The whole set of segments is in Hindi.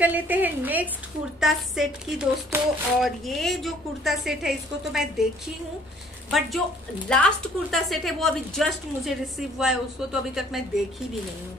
कर लेते हैं नेक्स्ट कुर्ता सेट की दोस्तों। और ये जो कुर्ता सेट है, इसको तो मैं देखी हूँ। बट जो लास्ट कुर्ता सेट है, वो अभी जस्ट मुझे रिसीव हुआ है, उसको तो अभी तक मैं देखी भी नहीं हूँ।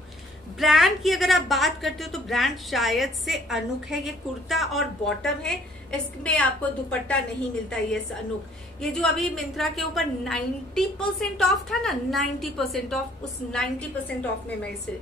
ब्रांड की अगर आप बात करते हो तो ब्रांड शायद से अनुक है। ये कुर्ता और बॉटम है। इसमें आपको दुपट्टा नहीं मिलता ये अनुक ये जो अभी मिंत्रा के ऊपर 90 परसेंट ऑफ़ था ना 90 परसेंट ऑफ़ उस 90 परसेंट ऑफ़ में मैं इसे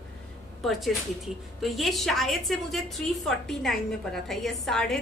परचेस की थी। तो ये शायद से मुझे 349 में पड़ा था। ये साढ़े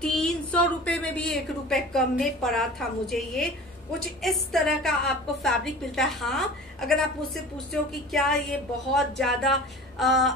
तीन सौ रुपए में भी एक रुपए कम में पड़ा था मुझे ये। कुछ इस तरह का आपको फैब्रिक मिलता है। हाँ अगर आप मुझसे पूछते हो कि क्या ये बहुत ज़्यादा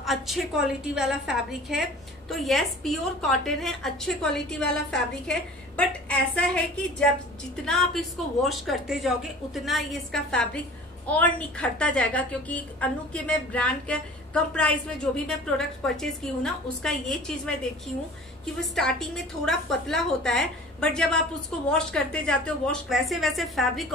अच्छे क्वालिटी वाला फैब्रिक है तो यस प्योर कॉटन है, अच्छे क्वालिटी वाला फैब्रिक है। बट ऐसा है कि जब जितना आप इसको वॉश करते जाओगे, उतना ये इसका फैब्रिक और निखरता जाएगा, क्योंकि अनु के मैं ब्रांड के कम प्राइस में जो भी मैं प्रोडक्ट परचेज की हूँ ना, उसका ये चीज़ मैं देखी हूँ कि वो स्टार्टिंग में थोड़ा पतला होता है बट जब आप उसको वॉश करते जाते हो वॉश वैसे वैसे फैब्रिक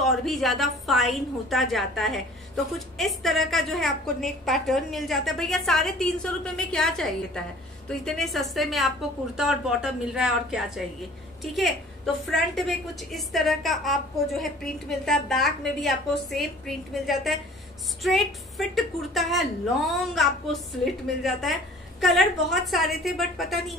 और भी ज़्यादा फाइन होता जाता है। तो कुछ इस तरह का जो है आपको नेक पैटर्न मिल जाता है। भैया, साढ़े तीन सौ रुपये में क्या चाहिए है तो इतने सस्ते में आपको कुर्ता और बॉटम मिल रहा है और क्या चाहिए? ठीक है? तो फ्रंट में कुछ इस तरह का आपको जो है प्रिंट मिलता है। बैक में भी आपको सेम प्रिंट मिल जाता है। स्ट्रेट फिट कुर्ता है। लॉन्ग आपको स्लिट मिल जाता है। कलर बहुत सारे थे बट पता नहीं,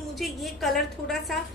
मुझे ये कलर थोड़ा सा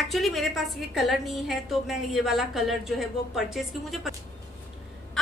एक्चुअली मेरे पास ये कलर नहीं है तो मैं ये वाला कलर जो है वो परचेज की मुझे पता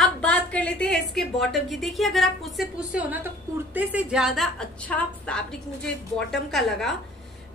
अब बात कर लेते हैं इसके बॉटम की। देखिए, अगर आप मुझसे पूछते हो ना तो कुर्ते से ज़्यादा अच्छा फैब्रिक मुझे बॉटम का लगा।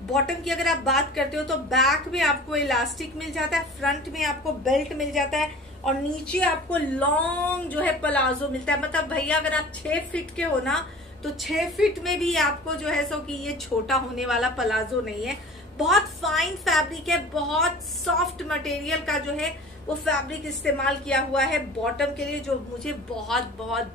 बॉटम की अगर आप बात करते हो तो बैक में आपको इलास्टिक मिल जाता है फ्रंट में आपको बेल्ट मिल जाता है, और नीचे आपको लॉन्ग जो है प्लाजो मिलता है। मतलब भैया, अगर आप छह फिट के हो ना तो छह फिट में भी आपको जो है, सो कि ये छोटा होने वाला प्लाजो नहीं है। बहुत फाइन फैब्रिक है, बहुत सॉफ्ट मटेरियल का जो है वो फैब्रिक इस्तेमाल किया हुआ है बॉटम के लिए, जो मुझे बहुत बहुत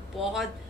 बहुत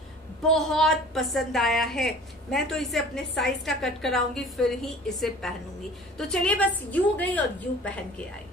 बहुत पसंद आया है। मैं तो इसे अपने साइज़ का कट कराऊँगी, फिर ही इसे पहनूँगी। तो चलिए बस, यू गई और यू पहन के आई।